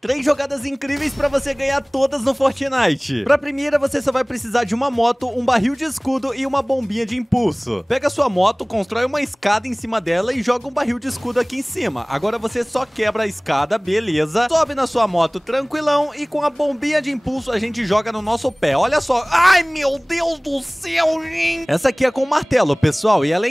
Três jogadas incríveis pra você ganhar todas no Fortnite. Pra primeira, você só vai precisar de uma moto, um barril de escudo e uma bombinha de impulso. Pega sua moto, constrói uma escada em cima dela e joga um barril de escudo aqui em cima. Agora você só quebra a escada, beleza. Sobe na sua moto tranquilão e com a bombinha de impulso a gente joga no nosso pé. Olha só. Ai, meu Deus do céu, gente. Essa aqui é com martelo, pessoal, e ela é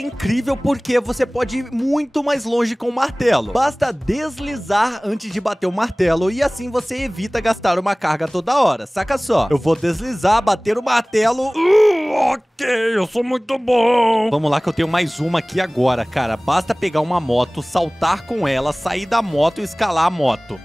incrível porque você pode ir muito mais longe com o martelo. Basta deslizar antes de bater o martelo e assim você evita gastar uma carga toda hora. Saca só, eu vou deslizar, bater o martelo. Uh, ok, eu sou muito bom. Vamos lá que eu tenho mais uma aqui agora, cara. Basta pegar uma moto, saltar com ela, sair da moto e escalar a moto.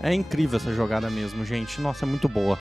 É incrível essa jogada mesmo, gente. Nossa, é muito boa.